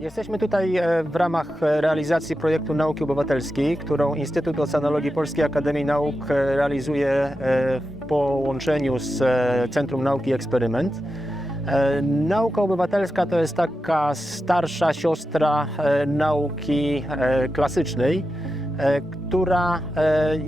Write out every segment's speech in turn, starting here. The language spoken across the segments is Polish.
Jesteśmy tutaj e, w ramach e, realizacji projektu Nauki Obywatelskiej, którą Instytut Oceanologii Polskiej Akademii Nauk e, realizuje w połączeniu z Centrum Nauki Eksperyment. Nauka obywatelska to jest taka starsza siostra nauki klasycznej, która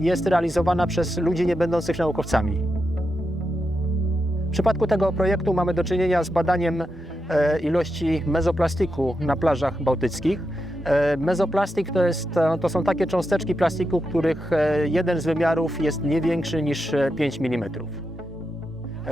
jest realizowana przez ludzi nie będących naukowcami. W przypadku tego projektu mamy do czynienia z badaniem e, ilości mezoplastiku na plażach bałtyckich. E, Mezoplastik to, jest, e, to są takie cząsteczki plastiku, których jeden z wymiarów jest nie większy niż e, 5 mm.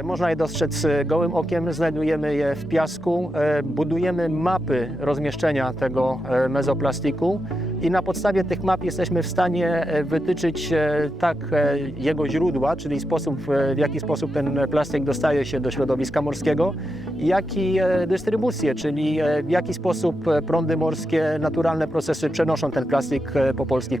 Można je dostrzec gołym okiem, znajdujemy je w piasku, budujemy mapy rozmieszczenia tego mezoplastiku i na podstawie tych map jesteśmy w stanie e, wytyczyć e, tak e, jego źródła, czyli sposób, w jaki sposób ten plastik dostaje się do środowiska morskiego, jak i dystrybucję, czyli w jaki sposób prądy morskie, naturalne procesy przenoszą ten plastik po polskich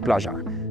plażach.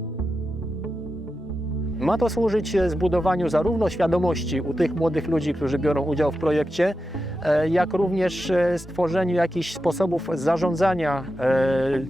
Ma to służyć e, zbudowaniu zarówno świadomości u tych młodych ludzi, którzy biorą udział w projekcie, e, jak również e, stworzeniu jakichś sposobów zarządzania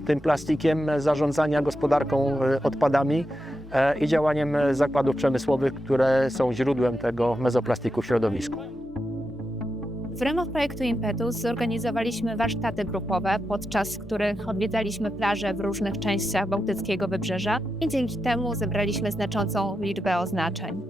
tym plastikiem, zarządzania gospodarką odpadami i działaniem zakładów przemysłowych, które są źródłem tego mezoplastiku w środowisku. W ramach projektu Impetus zorganizowaliśmy warsztaty grupowe, podczas których odwiedzaliśmy plaże w różnych częściach bałtyckiego wybrzeża i dzięki temu zebraliśmy znaczącą liczbę oznaczeń.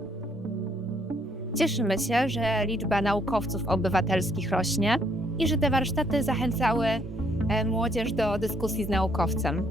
Cieszymy się, że liczba naukowców obywatelskich rośnie i że te warsztaty zachęcały e, młodzież do dyskusji z naukowcem.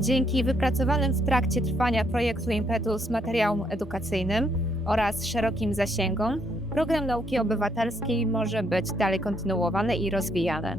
Dzięki wypracowanym w trakcie trwania projektu Impetus materiałom edukacyjnym oraz szerokim zasięgom, program nauki obywatelskiej może być dalej kontynuowany i rozwijany.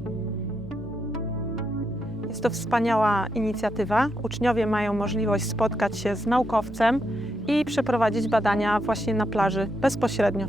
Jest to wspaniała inicjatywa. Uczniowie mają możliwość spotkać się z naukowcem i przeprowadzić badania właśnie na plaży bezpośrednio.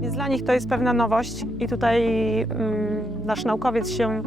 Więc dla nich to jest pewna nowość i tutaj mm, nasz naukowiec się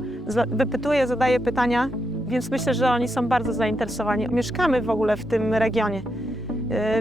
wypytuje, zadaje pytania, więc myślę, że oni są bardzo zainteresowani. Mieszkamy w ogóle w tym regionie,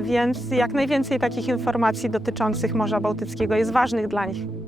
więc jak najwięcej takich informacji dotyczących Morza Bałtyckiego jest ważnych dla nich.